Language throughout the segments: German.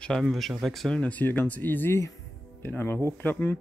Scheibenwischer wechseln ist hier ganz easy. Den einmal hochklappen,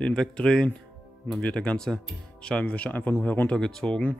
den wegdrehen und dann wird der ganze Scheibenwischer einfach nur heruntergezogen.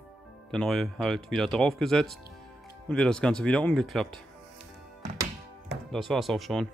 Der neue halt wieder draufgesetzt und wird das Ganze wieder umgeklappt. Das war's auch schon.